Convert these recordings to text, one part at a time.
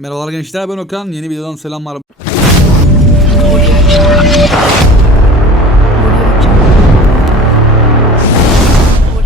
Merhabalar gençler ben Okan. Yeni videodan selamlar.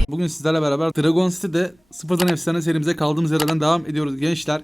Bugün sizlerle beraber Dragon City'de sıfırdan efsane serimize kaldığımız yerden devam ediyoruz gençler.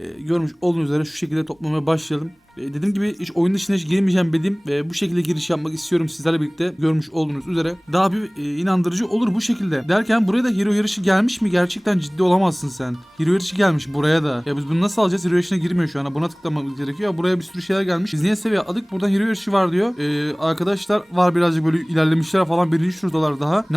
Ee, görmüş olduğunuz üzere şu şekilde toplamaya başlayalım. Ee, dediğim gibi hiç oyun dışına hiç girmeyeceğim dedim. Ve bu şekilde giriş yapmak istiyorum sizlerle birlikte görmüş olduğunuz üzere. Daha bir e, inandırıcı olur bu şekilde. Derken buraya da hero yarışı gelmiş mi? Gerçekten ciddi olamazsın sen. Hero yarışı gelmiş buraya da. Ya biz bunu nasıl alacağız? Hero yarışına girmiyor şu an. Buna tıklamamız gerekiyor. Buraya bir sürü şeyler gelmiş. Biz niye seviye atladık? Buradan hero yarışı var diyor. Ee, arkadaşlar var birazcık böyle ilerlemişler falan. Birinci turdalar daha. Ne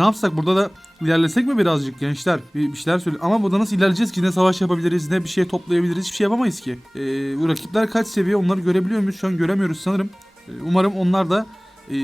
yapsak burada da ilerlesek mi birazcık gençler? Bir, bir şeyler söyle. Ama burada nasıl ilerleyeceğiz ki? Ne savaş yapabiliriz ne bir şey toplayabiliriz. Hiçbir şey yapamayız ki. Ee, bu rakipler kaç seviye onları görebiliyor muyuz? Şu an göremiyoruz sanırım. Ee, umarım onlar da e,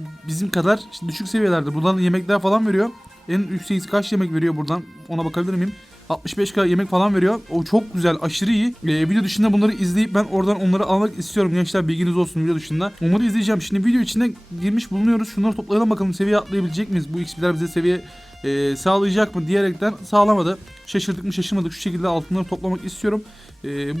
bizim kadar düşük seviyelerde. Buradan yemekler falan veriyor. En yükseği kaç yemek veriyor buradan? Ona bakabilir miyim? 65k yemek falan veriyor. O çok güzel, aşırı iyi. Ee, video dışında bunları izleyip ben oradan onları almak istiyorum. Gençler bilginiz olsun video dışında. Onları izleyeceğim. Şimdi video içine girmiş bulunuyoruz. Şunları toplayalım bakalım seviye atlayabilecek miyiz? Bu XP'ler bize seviye e, sağlayacak mı diyerekten sağlamadı. Şaşırdık mı şaşırmadık. Şu şekilde altınları toplamak istiyorum. E,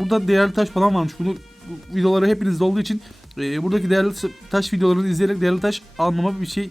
burada değerli taş falan varmış. Bunu bu videoları hepinizde olduğu için e, buradaki değerli taş videolarını izleyerek değerli taş almama bir şey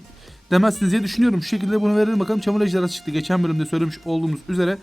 demezsiniz diye düşünüyorum. Şu şekilde bunu verelim bakalım. Çamur ejderhası çıktı. Geçen bölümde söylemiş olduğumuz üzere.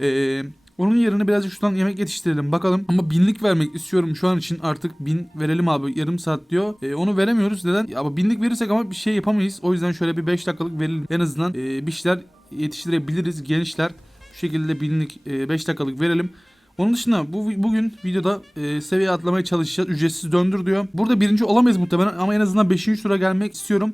Ee, onun yerine birazcık şuradan yemek yetiştirelim bakalım. Ama binlik vermek istiyorum şu an için artık bin verelim abi yarım saat diyor. Ee, onu veremiyoruz neden? Ya, ama binlik verirsek ama bir şey yapamayız. O yüzden şöyle bir 5 dakikalık verelim. En azından e, bir şeyler yetiştirebiliriz gençler. Şu şekilde binlik 5 dakikalık verelim. Onun dışında bu bugün videoda e, seviye atlamaya çalışacağız. Ücretsiz döndür diyor. Burada birinci olamayız muhtemelen ama en azından 5. tura gelmek istiyorum.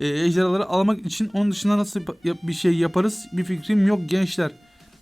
E, ejderhaları almak için onun dışında nasıl bir şey yaparız bir fikrim yok gençler.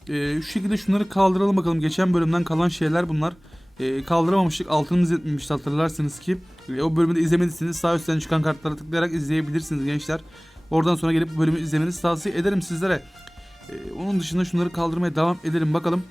E, şu şekilde şunları kaldıralım bakalım. Geçen bölümden kalan şeyler bunlar. E, kaldıramamıştık. Altınımız yetmemişti hatırlarsınız ki. E, o bölümü de izlemediyseniz sağ üstten çıkan kartlara tıklayarak izleyebilirsiniz gençler. Oradan sonra gelip bölümü izlemenizi tavsiye ederim sizlere. E, onun dışında şunları kaldırmaya devam edelim bakalım.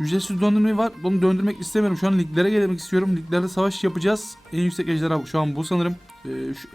Ücretsiz döndürme var. Bunu döndürmek istemiyorum. Şu an liglere gelmek istiyorum. Liglerde savaş yapacağız. En yüksek ejderha şu an bu sanırım. Ee, şu...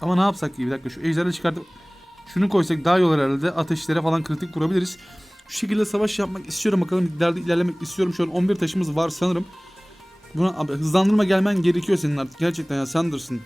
Ama ne yapsak ki bir dakika şu ejderha çıkartıp şunu koysak daha iyi olur herhalde. Ateşlere falan kritik kurabiliriz. Şu şekilde savaş yapmak istiyorum. Bakalım liglerde ilerlemek istiyorum. An 11 taşımız var sanırım. Buna abi, hızlandırma gelmen gerekiyor senin artık. Gerçekten ya Sanders'ın.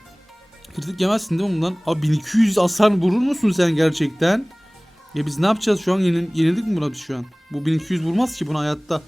Kritik yemezsin değil mi bundan? Abi 1200 hasar vurur musun sen gerçekten? Ya biz ne yapacağız şu an? Yenil, yenildik mi buna biz şu an? Bu 1200 vurmaz ki buna hayatta.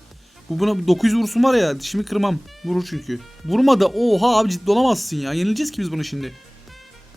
Bu buna 900 vursun var ya dişimi kırmam. Vurur çünkü. Vurma da oha abi ciddi olamazsın ya. Yenileceğiz ki biz bunu şimdi.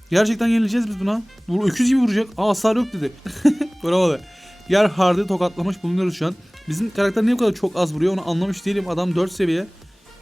Gerçekten yenileceğiz biz buna. Vur, öküz gibi vuracak. Aa hasar yok dedi. Bravo da. Yer hardı tokatlamış bulunuyoruz şu an. Bizim karakter niye bu kadar çok az vuruyor onu anlamış değilim. Adam 4 seviye.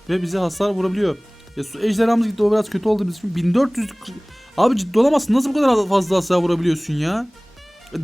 Ve bize hasar vurabiliyor. Ya su ejderhamız gitti o biraz kötü oldu bizim için. 1400 Abi ciddi olamazsın. Nasıl bu kadar fazla hasar vurabiliyorsun ya?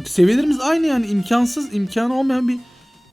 Seviyelerimiz aynı yani imkansız imkanı olmayan bir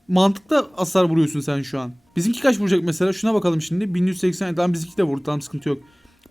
mantıkla hasar vuruyorsun sen şu an. Bizimki kaç vuracak mesela? Şuna bakalım şimdi. 1180 tamam bizimki de vurdu tamam sıkıntı yok.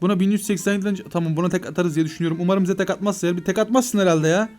Buna 1187'den tamam buna tek atarız diye düşünüyorum. Umarım bize tek atmazsa. Bir tek atmazsın herhalde ya.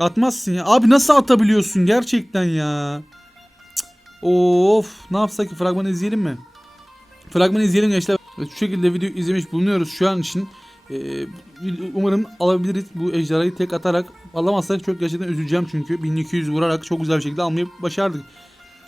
Atmazsın ya. Abi nasıl atabiliyorsun gerçekten ya. Of ne yapsak ki fragmanı izleyelim mi? Fragmanı izleyelim gençler. Şu şekilde video izlemiş bulunuyoruz şu an için. Ee, umarım alabiliriz bu ejderhayı tek atarak. Alamazsak çok gerçekten üzüleceğim çünkü 1200 vurarak çok güzel bir şekilde almayı başardık.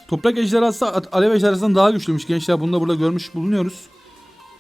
Toprak ejderhası alev ejderhasından daha güçlüymüş gençler. Bunu da burada görmüş bulunuyoruz.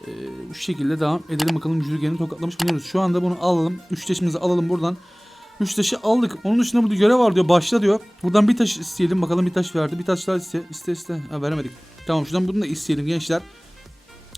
Ee, bu şekilde devam edelim bakalım Jürgen'i tokatlamış bulunuyoruz. Şu anda bunu alalım. 3 taşımızı alalım buradan. 3 taşı aldık. Onun dışında burada görev var diyor. Başla diyor. Buradan bir taş isteyelim. Bakalım bir taş verdi. Bir taş daha iste. İste iste. Ha, veremedik. Tamam şuradan bunu da isteyelim gençler.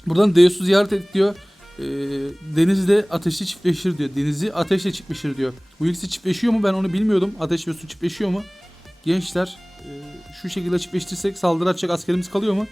Buradan Deus'u ziyaret et diyor. Ee, denizde ateşli çiftleşir diyor. Denizi ateşle çiftleşir diyor. Bu ikisi çiftleşiyor mu ben onu bilmiyordum. Ateş ve su çiftleşiyor mu? Gençler e, şu şekilde çiftleştirsek saldırı atacak askerimiz kalıyor mu?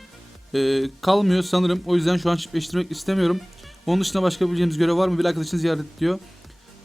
E, kalmıyor sanırım. O yüzden şu an çiftleştirmek istemiyorum. Onun dışında başka bileceğimiz görev var mı? Bir arkadaşın ziyaret et diyor.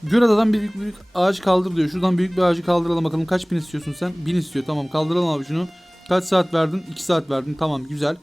Görada'dan büyük büyük ağaç kaldır diyor. Şuradan büyük bir ağacı kaldıralım bakalım. Kaç bin istiyorsun sen? Bin istiyor. Tamam kaldıralım abi şunu. Kaç saat verdin? 2 saat verdin. Tamam güzel.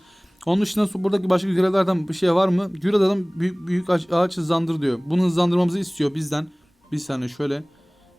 Onun dışında buradaki başka görevlerden bir şey var mı? Gürada'dan büyük büyük ağaç, ağaç hızlandır diyor. Bunu hızlandırmamızı istiyor bizden. Bir saniye şöyle.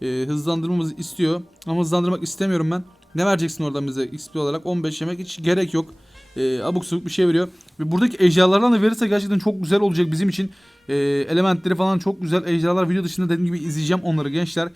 Ee, hızlandırmamızı istiyor. Ama hızlandırmak istemiyorum ben. Ne vereceksin oradan bize XP olarak? 15 yemek hiç gerek yok. Ee, abuk sabuk bir şey veriyor. Ve buradaki ejderhalardan da verirse gerçekten çok güzel olacak bizim için. Ee, elementleri falan çok güzel. Ejderhalar video dışında dediğim gibi izleyeceğim onları gençler.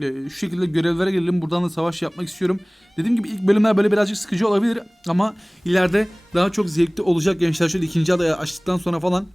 e, şu şekilde görevlere gelelim. Buradan da savaş yapmak istiyorum. Dediğim gibi ilk bölümler böyle birazcık sıkıcı olabilir ama ileride daha çok zevkli olacak gençler. Şöyle ikinci adayı açtıktan sonra falan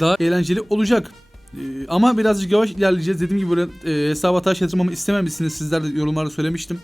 daha eğlenceli olacak. Ee, ama birazcık yavaş ilerleyeceğiz. Dediğim gibi böyle e, hesaba taş yatırmamı istememişsiniz. Sizler de yorumlarda söylemiştim.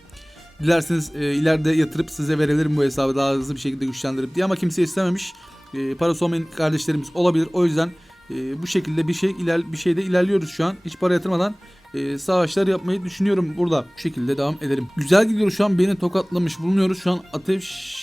Dilerseniz e, ileride yatırıp size verebilirim bu hesabı daha hızlı bir şekilde güçlendirip diye ama kimse istememiş. E, parası olmayan kardeşlerimiz olabilir. O yüzden e, bu şekilde bir şey iler bir şeyde ilerliyoruz şu an. Hiç para yatırmadan e, savaşlar yapmayı düşünüyorum burada. Bu şekilde devam edelim. Güzel gidiyoruz şu an. Beni tokatlamış bulunuyoruz. Şu an ateş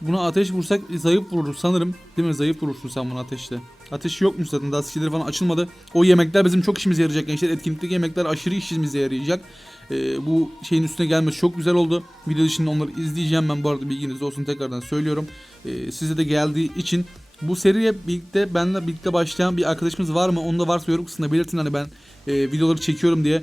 Buna ateş vursak zayıf vurur sanırım. Değil mi? Zayıf vurursun sen buna ateşle. Ateş yokmuş zaten. Daha falan açılmadı. O yemekler bizim çok işimize yarayacak gençler. Etkinlikteki yemekler aşırı işimize yarayacak. Ee, bu şeyin üstüne gelmesi çok güzel oldu. Video dışında onları izleyeceğim ben bu arada bilginiz olsun tekrardan söylüyorum. Ee, size de geldiği için bu seriye birlikte benle birlikte başlayan bir arkadaşımız var mı? Onu da varsa yorum kısmında belirtin hani ben e, videoları çekiyorum diye.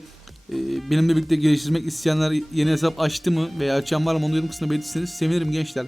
E, benimle birlikte geliştirmek isteyenler yeni hesap açtı mı veya açan var mı onu yorum kısmında belirtirseniz sevinirim gençler.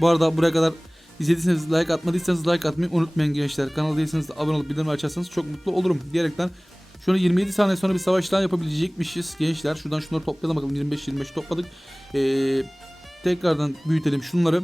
Bu arada buraya kadar izlediyseniz like atmadıysanız like atmayı unutmayın gençler. Kanala değilseniz de abone olup bildirim açarsanız çok mutlu olurum diyerekten. Şöyle 27 saniye sonra bir savaş daha yapabilecekmişiz gençler. Şuradan şunları toplayalım bakalım 25-25 topladık. Ee, tekrardan büyütelim şunları.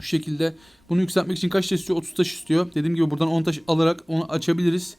Şu şekilde bunu yükseltmek için kaç taş istiyor? 30 taş istiyor. Dediğim gibi buradan 10 taş alarak onu açabiliriz.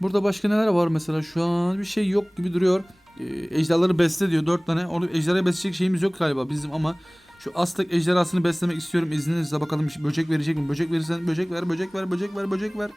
Burada başka neler var mesela şu an bir şey yok gibi duruyor. Ee, ejderhaları besle diyor 4 tane. Onu ejderhaya besleyecek şeyimiz yok galiba bizim ama şu Aztek ejderhasını beslemek istiyorum izninizle bakalım böcek verecek mi? Böcek verirsen böcek ver, böcek ver, böcek ver, böcek ver.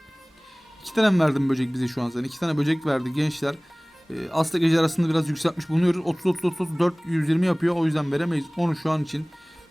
İki tane mi verdim böcek bize şu an sen? İki tane böcek verdi gençler. Ee, Aztek ejderhasını biraz yükseltmiş bulunuyoruz. 30 30 30 4 120 yapıyor. O yüzden veremeyiz onu şu an için.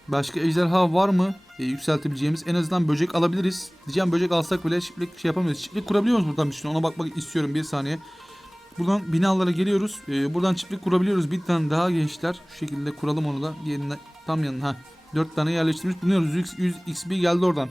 Başka ejderha var mı? Ee, yükseltebileceğimiz. En azından böcek alabiliriz. Diyeceğim böcek alsak bile çiftlik şey yapamıyoruz. Çiftlik kurabiliyor muyuz buradan bir şey? Ona bakmak istiyorum bir saniye. Buradan binalara geliyoruz. Ee, buradan çiftlik kurabiliyoruz. Bir tane daha gençler. Şu şekilde kuralım onu da. Yerine tam yanına. 4 tane yerleştirmiş bulunuyoruz. 100, 100 XP geldi oradan.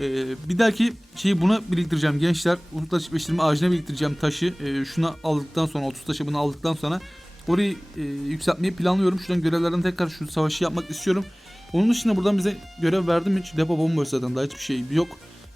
Ee, bir dahaki şeyi buna biriktireceğim gençler. Umutla çiftleştirme ağacına biriktireceğim taşı. Ee, şuna aldıktan sonra 30 taşı bunu aldıktan sonra orayı e, yükseltmeyi planlıyorum. Şuradan görevlerden tekrar şu savaşı yapmak istiyorum. Onun dışında buradan bize görev verdi mi? Hiç depo bomboş zaten daha hiçbir şey yok.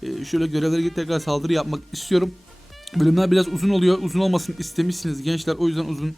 Ee, şöyle görevlere gidip tekrar saldırı yapmak istiyorum. Bölümler biraz uzun oluyor. Uzun olmasını istemişsiniz gençler. O yüzden uzun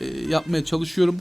e, yapmaya çalışıyorum.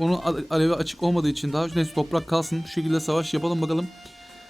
Onun alevi açık olmadığı için daha neyse toprak kalsın. Bu şekilde savaş yapalım bakalım.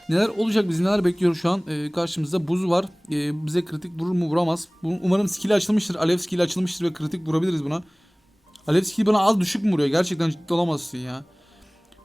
Neler olacak bizi neler bekliyor şu an? Ee, karşımızda buz var. Ee, bize kritik vurur mu vuramaz. Umarım skill açılmıştır. Alev skill açılmıştır ve kritik vurabiliriz buna. Alev skill bana az düşük mü vuruyor? Gerçekten ciddi olamazsın ya.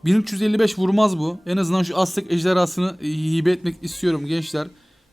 1355 vurmaz bu. En azından şu Aztek ejderhasını e, hibe etmek istiyorum gençler.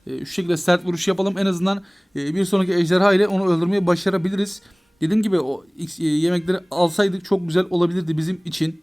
E, şu şekilde sert vuruş yapalım. En azından e, bir sonraki ejderha ile onu öldürmeyi başarabiliriz. Dediğim gibi o e, yemekleri alsaydık çok güzel olabilirdi bizim için.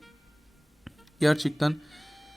Gerçekten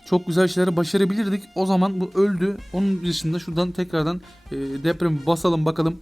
çok güzel şeyleri başarabilirdik. O zaman bu öldü. Onun dışında şuradan tekrardan e, depremi basalım bakalım.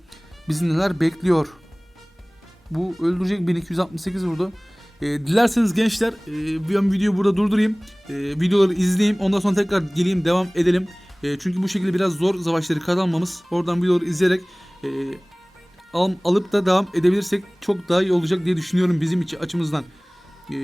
Bizi neler bekliyor. Bu öldürecek 1268 vurdu. E, dilerseniz gençler e, ben videoyu burada durdurayım. E, videoları izleyeyim. Ondan sonra tekrar geleyim devam edelim. E, çünkü bu şekilde biraz zor savaşları kazanmamız. Oradan videoları izleyerek e, al, alıp da devam edebilirsek çok daha iyi olacak diye düşünüyorum bizim için açımızdan. Ee,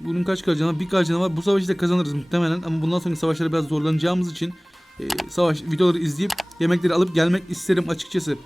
bunun kaç kalacağına bir kalacağına var. Bu savaşı da kazanırız muhtemelen ama bundan sonraki savaşlara biraz zorlanacağımız için e, savaş videoları izleyip yemekleri alıp gelmek isterim açıkçası.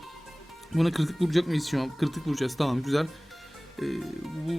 Buna kritik vuracak mıyız şu an? Kritik vuracağız tamam güzel. Ee,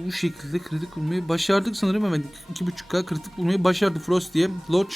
bu, şekilde kritik vurmayı başardık sanırım hemen 2.5k kritik vurmayı başardı Frost diye. Lodge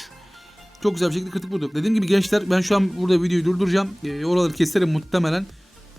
çok güzel bir şekilde kritik vurdu. Dediğim gibi gençler ben şu an burada videoyu durduracağım. Ee, oraları keserim muhtemelen.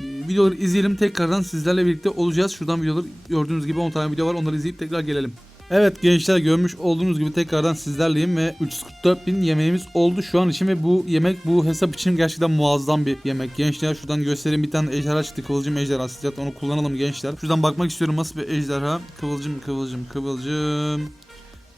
Ee, videoları izleyelim tekrardan sizlerle birlikte olacağız. Şuradan videoları gördüğünüz gibi 10 tane video var onları izleyip tekrar gelelim. Evet gençler görmüş olduğunuz gibi tekrardan sizlerleyim ve 344 bin yemeğimiz oldu şu an için ve bu yemek bu hesap için gerçekten muazzam bir yemek. Gençler şuradan göstereyim bir tane ejderha çıktı kıvılcım ejderhası zaten onu kullanalım gençler. Şuradan bakmak istiyorum nasıl bir ejderha. Kıvılcım kıvılcım kıvılcım.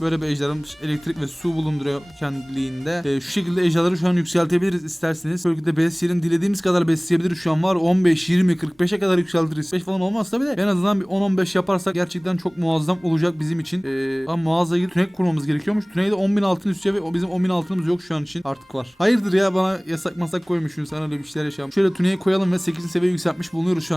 Böyle bir ejderhamız elektrik ve su bulunduruyor kendiliğinde. Ee, şu şekilde ejderhaları şu an yükseltebiliriz isterseniz. Bölgede besleyelim. Dilediğimiz kadar besleyebiliriz şu an var. 15, 20, 45'e kadar yükseltiriz. 5 falan olmaz tabi de. En azından bir 10-15 yaparsak gerçekten çok muazzam olacak bizim için. Ee, ama mağazaya gidip tünek kurmamız gerekiyormuş. Tüneyde 10.000 altın istiyor ve bizim 10.000 altınımız yok şu an için. Artık var. Hayırdır ya bana yasak masak koymuşsun. Sana öyle bir şeyler yaşam. Şöyle tüneyi koyalım ve 8. seviye yükseltmiş bulunuyoruz şu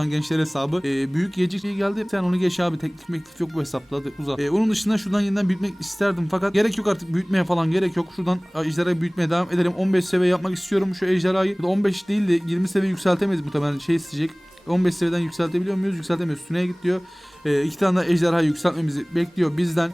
an gençler hesabı. Ee, büyük yiyecek şey geldi. Sen onu geç abi. Teklif meklif yok bu hesapta. Hadi uzat. Ee, onun dışında şuradan yeniden büyütmek isterdim fakat gerek yok artık büyütmeye falan gerek yok. Şuradan ejderhayı büyütmeye devam edelim. 15 seviye yapmak istiyorum şu ejderhayı. 15 değil de 20 seviye yükseltemeyiz muhtemelen şey isteyecek. 15 seviyeden yükseltebiliyor muyuz? Yükseltemiyoruz. Tüneye git diyor. E, iki tane daha ejderha yükseltmemizi bekliyor bizden.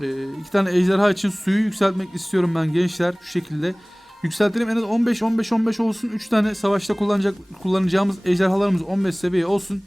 E, iki tane ejderha için suyu yükseltmek istiyorum ben gençler. Şu şekilde. Yükseltelim en az 15 15 15 olsun. 3 tane savaşta kullanacak kullanacağımız ejderhalarımız 15 seviye olsun.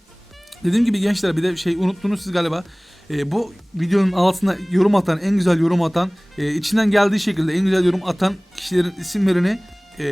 Dediğim gibi gençler bir de şey unuttunuz siz galiba. E, bu videonun altına yorum atan, en güzel yorum atan, e, içinden geldiği şekilde en güzel yorum atan kişilerin isimlerini e,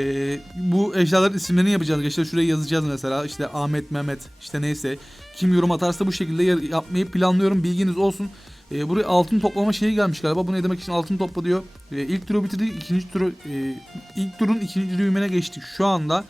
bu ejderhaların isimlerini yapacağız. Gençler şuraya yazacağız mesela. İşte Ahmet, Mehmet, işte neyse. Kim yorum atarsa bu şekilde ya- yapmayı planlıyorum. Bilginiz olsun. E, buraya altın toplama şeyi gelmiş galiba. Bu ne demek için altın topla diyor. E, ilk turu bitirdik. ikinci turu e, ilk turun ikinci düğümüne geçtik şu anda.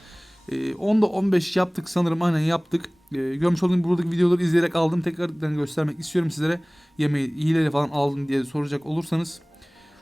E, 10'da 15 yaptık sanırım. Aynen yaptık. E, görmüş olduğum buradaki videoları izleyerek aldım. Tekrardan göstermek istiyorum sizlere. Yemeği hileyle falan aldım diye soracak olursanız.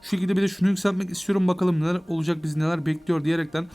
Şu şekilde bir de şunu yükseltmek istiyorum. Bakalım neler olacak bizi neler bekliyor diyerekten.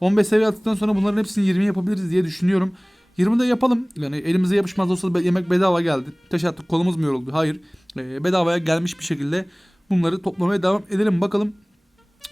15 seviye attıktan sonra bunların hepsini 20 yapabiliriz diye düşünüyorum. 20 de yapalım. Yani elimize yapışmaz olsa da yemek bedava geldi. Taş attık kolumuz mu yoruldu? Hayır. E, bedavaya gelmiş bir şekilde bunları toplamaya devam edelim. Bakalım.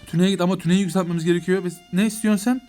Tüneye git ama tüneyi yükseltmemiz gerekiyor. Ne istiyorsun sen?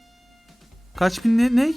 Kaç bin ne? ne?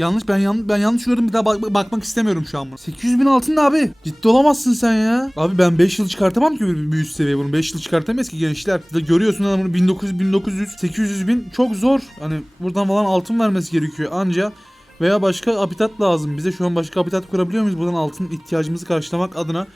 Yanlış ben yan, ben yanlış gördüm bir daha bak- bakmak istemiyorum şu an buna. 800 bin altın ne abi? Ciddi olamazsın sen ya. Abi ben 5 yıl çıkartamam ki bir, bir üst seviye bunu. 5 yıl çıkartamayız ki gençler. De görüyorsun adamın 1900 1900 800 bin çok zor. Hani buradan falan altın vermesi gerekiyor anca. Veya başka habitat lazım. Bize şu an başka habitat kurabiliyor muyuz? Buradan altın ihtiyacımızı karşılamak adına.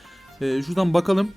Ee, şuradan bakalım.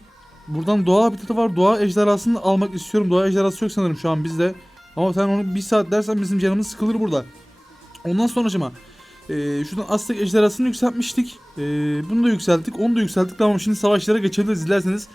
Buradan doğa habitatı var. Doğa ejderhasını almak istiyorum. Doğa ejderhası yok sanırım şu an bizde. Ama sen onu bir saat dersen bizim canımız sıkılır burada. Ondan sonracıma e, şuradan Aztek ejderhasını yükseltmiştik. E, bunu da yükselttik. Onu da yükselttik. Tamam şimdi savaşlara geçebiliriz dilerseniz.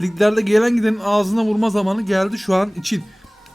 Liglerde gelen gidenin ağzına vurma zamanı geldi şu an için.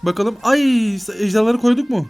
Bakalım. Ay ejderhaları koyduk mu?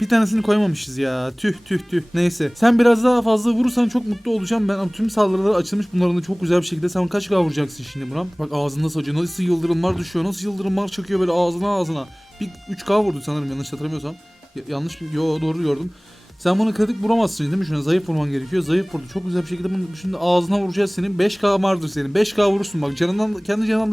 Bir tanesini koymamışız ya. Tüh tüh tüh. Neyse. Sen biraz daha fazla vurursan çok mutlu olacağım. Ben tüm saldırılar açılmış. Bunların da çok güzel bir şekilde. Sen kaç k vuracaksın şimdi buna? Bak ağzında sacı. Nasıl yıldırımlar düşüyor. Nasıl yıldırımlar çakıyor böyle ağzına ağzına. Bir 3k vurdu sanırım yanlış hatırlamıyorsam. Ya- yanlış mı? Yo doğru gördüm. Sen bunu kritik vuramazsın değil mi? Şuna zayıf vurman gerekiyor. Zayıf vurdu. Çok güzel bir şekilde bunu şimdi ağzına vuracağız senin. 5k vardır senin. 5k vurursun bak. Canından kendi canından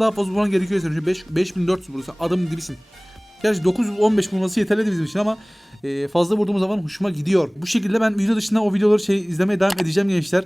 daha fazla vurman gerekiyor senin. Şu 5 5400 vurursan adamın dibisin. Gerçi 915 vurması yeterli bizim için ama e, fazla vurduğumuz zaman hoşuma gidiyor. Bu şekilde ben video dışında o videoları şey izlemeye devam edeceğim gençler.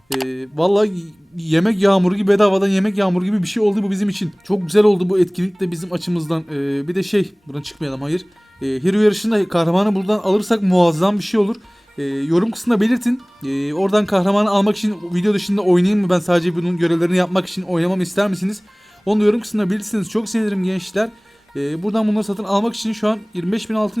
E, vallahi yemek yağmuru gibi bedavadan yemek yağmuru gibi bir şey oldu bu bizim için. Çok güzel oldu bu etkinlik de bizim açımızdan. E, bir de şey buradan çıkmayalım hayır. E, Hero yarışında kahramanı buradan alırsak muazzam bir şey olur. E, yorum kısmına belirtin. E, oradan kahramanı almak için video dışında oynayayım mı ben sadece bunun görevlerini yapmak için oynamamı ister misiniz? Onu da yorum kısmına belirtirseniz çok sevinirim gençler. E, buradan bunları satın almak için şu an 25.000 altın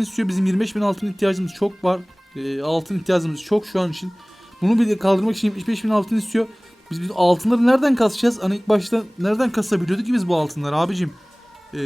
istiyor. Bizim 25.000 altın ihtiyacımız çok var. E, altın ihtiyacımız çok şu an için. Bunu bir de kaldırmak için 75.000 altın istiyor. Biz, biz altınları nereden kasacağız? Hani ilk başta nereden kasabiliyorduk ki biz bu altınları abicim? Ee,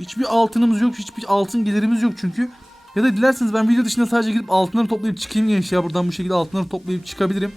hiçbir altınımız yok. Hiçbir altın gelirimiz yok çünkü. Ya da dilerseniz ben video dışında sadece gidip altınları toplayıp çıkayım genç ya. Buradan bu şekilde altınları toplayıp çıkabilirim.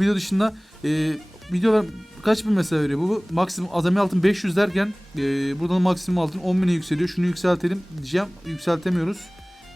Video dışında e, videolar kaç bin mesela veriyor bu? bu maksimum azami altın 500 derken e, buradan maksimum altın 10 bine yükseliyor. Şunu yükseltelim diyeceğim. Yükseltemiyoruz.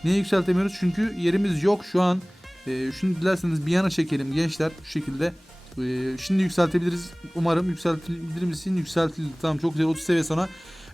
Niye yükseltemiyoruz? Çünkü yerimiz yok şu an. E, şunu dilerseniz bir yana çekelim gençler şu şekilde. E, şimdi yükseltebiliriz. Umarım yükseltebilir misin? Yükseltildi. Tamam çok güzel 30 seviye sonra.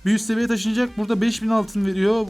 Bir üst seviye taşınacak. Burada 5000 altın veriyor.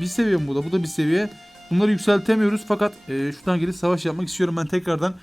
Bir seviye mi bu da? Bu da bir seviye. Bunları yükseltemiyoruz fakat e, şuradan gelip savaş yapmak istiyorum ben tekrardan.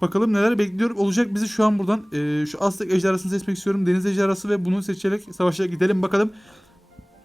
Bakalım neler bekliyor olacak bizi şu an buradan. E, şu Aztek ejderhasını seçmek istiyorum. Deniz ejderhası ve bunu seçerek savaşa gidelim bakalım.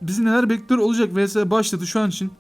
Bizi neler bekliyor olacak. VS başladı şu an için.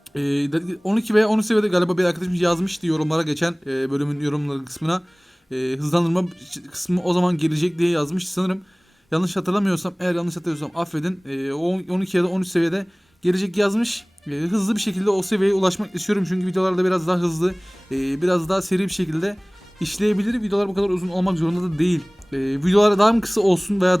E, 12 veya 13 seviyede galiba bir arkadaşım yazmıştı yorumlara geçen e, bölümün yorumları kısmına. E, hızlandırma kısmı o zaman gelecek diye yazmıştı sanırım. Yanlış hatırlamıyorsam, eğer yanlış hatırlıyorsam affedin. E, 12 ya da 13 seviyede gelecek yazmış. E, hızlı bir şekilde o seviyeye ulaşmak istiyorum. Çünkü videolarda biraz daha hızlı, e, biraz daha seri bir şekilde işleyebilir. Videolar bu kadar uzun olmak zorunda da değil. E, videolar daha mı kısa olsun veya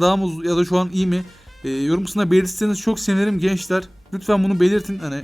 daha mı uzun ya da şu an iyi mi? E, yorum kısmına belirtirseniz çok sevinirim gençler. Lütfen bunu belirtin. Hani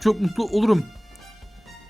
çok mutlu olurum.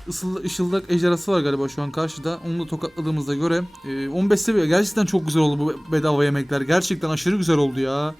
Isıl, ışıldak ejderhası var galiba şu an karşıda. Onu da tokatladığımızda göre. e, 15 seviye. Gerçekten çok güzel oldu bu bedava yemekler. Gerçekten aşırı güzel oldu ya.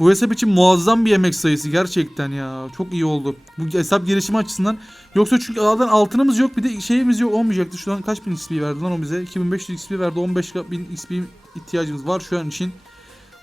Bu hesap için muazzam bir yemek sayısı gerçekten ya. Çok iyi oldu. Bu hesap gelişimi açısından. Yoksa çünkü aladan altınımız yok bir de şeyimiz yok olmayacaktı. Şu an kaç bin XP verdi lan o bize? 2500 XP verdi. 15 bin XP ihtiyacımız var şu an için.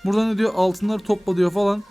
Buradan ne diyor? Altınları topla diyor falan.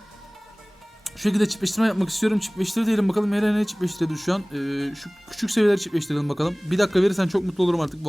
Şu şekilde çiftleştirme yapmak istiyorum. Çiftleştir bakalım nereye ne çiftleştirdi şu an. Ee, şu küçük seviyeleri çiftleştirelim bakalım. Bir dakika verirsen çok mutlu olurum artık.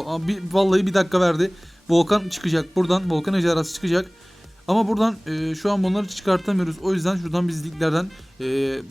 Vallahi bir dakika verdi. Volkan çıkacak buradan. Volkan ejderhası çıkacak. Ama buradan e, şu an bunları çıkartamıyoruz. O yüzden şuradan biz liglerden e,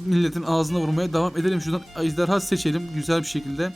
milletin ağzına vurmaya devam edelim. Şuradan ejderha seçelim güzel bir şekilde.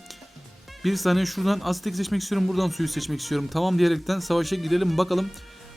Bir saniye şuradan Aztek seçmek istiyorum. Buradan suyu seçmek istiyorum. Tamam diyerekten savaşa gidelim bakalım.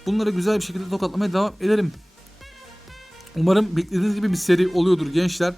Bunları güzel bir şekilde tokatlamaya devam edelim. Umarım beklediğiniz gibi bir seri oluyordur gençler.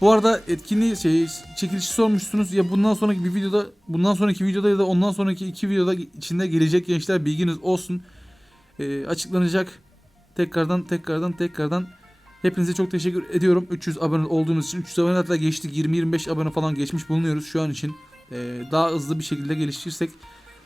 Bu arada etkinliği şey, çekilişi sormuşsunuz ya bundan sonraki bir videoda bundan sonraki videoda ya da ondan sonraki iki videoda içinde gelecek gençler bilginiz olsun. Ee, açıklanacak. Tekrardan tekrardan tekrardan hepinize çok teşekkür ediyorum. 300 abone olduğunuz için 300 abone hatta geçtik 20-25 abone falan geçmiş bulunuyoruz şu an için. Ee, daha hızlı bir şekilde geliştirirsek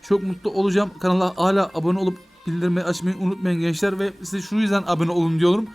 çok mutlu olacağım. Kanala hala abone olup bildirimleri açmayı unutmayın gençler ve size şu yüzden abone olun diyorum.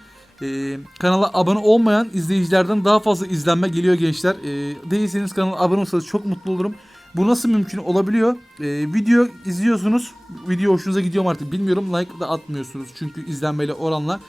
Ee, kanala abone olmayan izleyicilerden daha fazla izlenme geliyor gençler. Ee, değilseniz kanala abone olsanız çok mutlu olurum. Bu nasıl mümkün olabiliyor? Ee, video izliyorsunuz. Video hoşunuza gidiyor mu artık bilmiyorum. Like da atmıyorsunuz çünkü izlenmeyle oranla.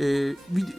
Ee,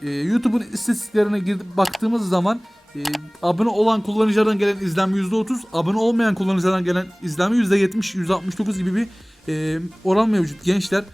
e, YouTube'un istatistiklerine girip baktığımız zaman e, abone olan kullanıcılardan gelen izlenme %30, abone olmayan kullanıcılardan gelen izlenme %70, %69 gibi bir e, oran mevcut gençler.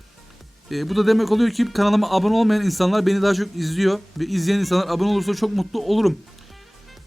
E, bu da demek oluyor ki kanalıma abone olmayan insanlar beni daha çok izliyor ve izleyen insanlar abone olursa çok mutlu olurum.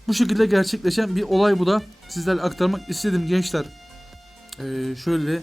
Bu şekilde gerçekleşen bir olay bu da. Sizlerle aktarmak istedim gençler. E, şöyle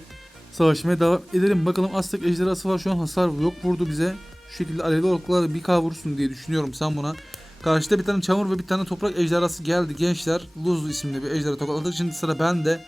savaşmaya devam edelim. Bakalım Aztek ejderhası var şu an hasar yok vurdu bize. Şu şekilde alevli oklarla bir K vursun diye düşünüyorum sen buna. Karşıda bir tane çamur ve bir tane toprak ejderhası geldi gençler. Luz isimli bir ejderha tokatladı. Şimdi sıra bende.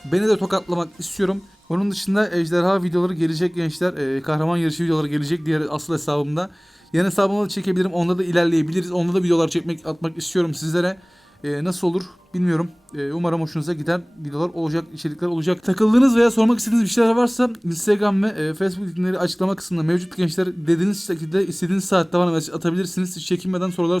Beni de tokatlamak istiyorum. Onun dışında ejderha videoları gelecek gençler. Ee, kahraman yarışı videoları gelecek diğer asıl hesabımda. Yan hesabımda da çekebilirim. Onda da ilerleyebiliriz. Onda da videolar çekmek atmak istiyorum sizlere. Ee, nasıl olur bilmiyorum. Ee, umarım hoşunuza gider videolar olacak, içerikler olacak. Takıldığınız veya sormak istediğiniz bir şeyler varsa Instagram ve e, Facebook linkleri açıklama kısmında mevcut gençler. Dediğiniz şekilde istediğiniz saatte bana mesaj atabilirsiniz. Hiç çekinmeden sorular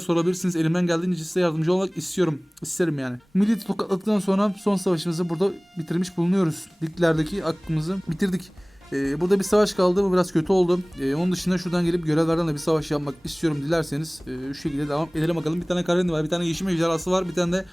sorabilirsiniz. Elimden geldiğince size yardımcı olmak istiyorum. İsterim yani. Milleti tokatladıktan sonra son savaşımızı burada bitirmiş bulunuyoruz. Liglerdeki hakkımızı bitirdik. Ee, burada bir savaş kaldı. Bu biraz kötü oldu. Ee, onun dışında şuradan gelip görevlerden de bir savaş yapmak istiyorum dilerseniz. Ee, şu şekilde devam edelim bakalım. Bir tane Karenli var. Bir tane Yeşim Ejderhası var. Bir tane de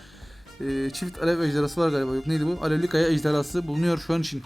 e, çift alev ejderhası var galiba. Yok neydi bu? Alevli Kaya Ejderhası bulunuyor şu an için.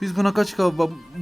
Biz buna kaç K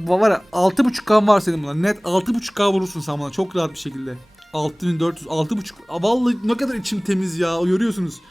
var ya 6.5 K var senin buna. Net 6.5 K vurursun sen buna çok rahat bir şekilde. 6400 6.5 Aa, Vallahi ne kadar içim temiz ya görüyorsunuz.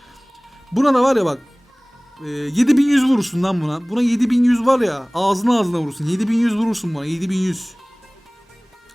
Buna da var ya bak e, 7100 vurursun lan buna. Buna 7100 var ya ağzına ağzına vurursun. 7100 vurursun buna 7100.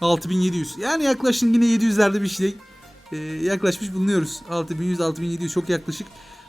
6700. Yani yaklaşın yine 700'lerde bir şey e, yaklaşmış bulunuyoruz. 6100 6700 çok yaklaşık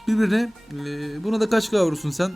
birbirine. E, buna da kaç K vurursun sen?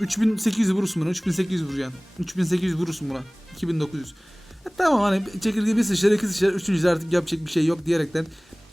3800 vurursun buna. 3800 vuracaksın. 3800 vurursun buna. 2900. E, tamam hani çekirdeği bir sıçrar iki sıçrar üçüncü artık yapacak bir şey yok diyerekten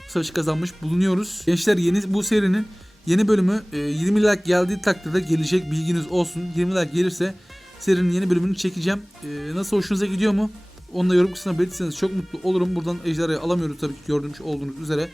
savaşı kazanmış bulunuyoruz. Gençler yeni bu serinin yeni bölümü e, 20 like geldiği takdirde gelecek bilginiz olsun. 20 like gelirse serinin yeni bölümünü çekeceğim. E, nasıl hoşunuza gidiyor mu? Onu da yorum kısmına belirtirseniz çok mutlu olurum. Buradan ejderhayı alamıyoruz tabii ki gördüğünüz olduğunuz üzere.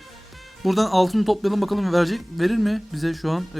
Buradan altını toplayalım bakalım verecek verir mi bize şu an ee,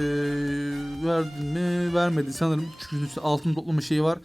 verdi mi vermedi sanırım çünkü üstte altın toplama şeyi var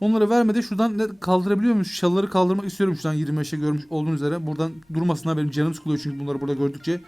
onları vermedi şuradan ne kaldırabiliyor muyuz şalları kaldırmak istiyorum şuradan 25'e görmüş olduğunuz üzere buradan durmasınlar benim canım sıkılıyor çünkü bunları burada gördükçe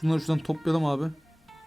şunları şuradan toplayalım abi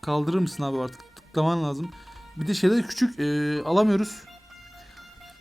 kaldırır mısın abi artık? Tıklaman lazım. Bir de şeyleri küçük ee, alamıyoruz.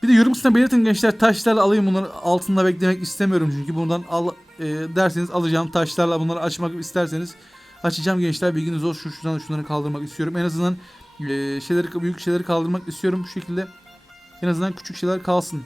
Bir de yorum kısmına belirtin gençler taşlarla alayım bunları. Altında beklemek istemiyorum çünkü bundan al e, derseniz alacağım. Taşlarla bunları açmak isterseniz açacağım gençler. Bilginiz olsun. Şu şuradan şunları kaldırmak istiyorum. En azından e, şeyleri büyük şeyleri kaldırmak istiyorum. Bu şekilde en azından küçük şeyler kalsın.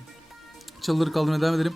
Çalıları kaldırmaya devam edelim.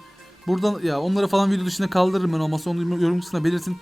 Buradan ya onları falan video dışında kaldırırım ben. Olmazsa onu yorum kısmına belirtin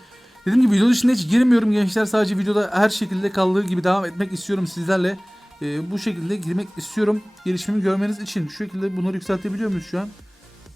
dediğim gibi video dışında hiç girmiyorum gençler sadece videoda her şekilde kaldığı gibi devam etmek istiyorum sizlerle e, bu şekilde girmek istiyorum gelişimimi görmeniz için şu şekilde bunları yükseltebiliyor muyuz şu an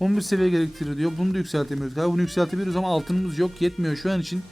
11 seviye gerektirir diyor. Bunu da yükseltemiyoruz. Galiba bunu yükseltebiliyoruz ama altınımız yok. Yetmiyor şu an için.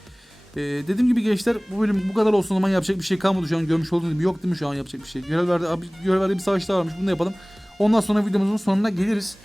Ee, dediğim gibi gençler bu bölüm bu kadar olsun o zaman yapacak bir şey kalmadı şu an görmüş olduğunuz gibi yok değil mi şu an yapacak bir şey. Görev verdi, abi, görev verdiği bir savaş daha varmış bunu da yapalım. Ondan sonra videomuzun sonuna geliriz.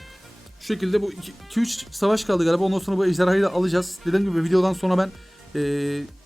Şu şekilde bu 2-3 savaş kaldı galiba ondan sonra bu ejderhayı da alacağız. Dediğim gibi videodan sonra ben e,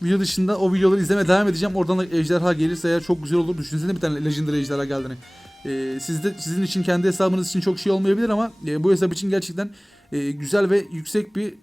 video dışında o videoları izlemeye devam edeceğim. Oradan da ejderha gelirse eğer çok güzel olur. Düşünsene bir tane legendary ejderha geldiğini. E, sizde, sizin için kendi hesabınız için çok şey olmayabilir ama e, bu hesap için gerçekten e, güzel ve yüksek bir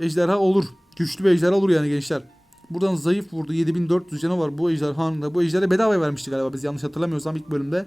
ejderha olur. Güçlü bir ejderha olur yani gençler. Buradan zayıf vurdu. 7400 canı var bu ejderhanın da. Bu ejderi bedava vermişti galiba biz yanlış hatırlamıyorsam ilk bölümde.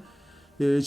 E,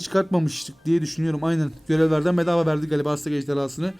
çıkartmamıştık diye düşünüyorum. Aynen görevlerden bedava verdik galiba Aztek ejderhasını.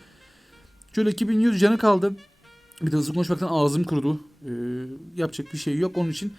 Şöyle 2100 canı kaldı. Bir de hızlı konuşmaktan ağzım kurudu. E, yapacak bir şey yok onun için.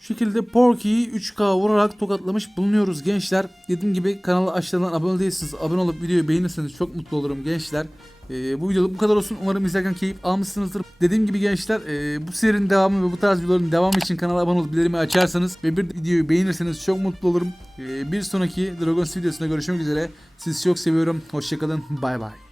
Şu şekilde Porky'yi 3K vurarak tokatlamış bulunuyoruz gençler. Dediğim gibi kanala aşağıdan abone değilsiniz. Abone olup videoyu beğenirseniz çok mutlu olurum gençler. Ee, bu videoluk bu kadar olsun. Umarım izlerken keyif almışsınızdır. Dediğim gibi gençler e, bu serinin devamı ve bu tarz videoların devamı için kanala abone olup bildirimi açarsanız ve bir videoyu beğenirseniz çok mutlu olurum. Ee, bir sonraki Dragons videosunda görüşmek üzere. Sizi çok seviyorum. Hoşçakalın. Bay bay.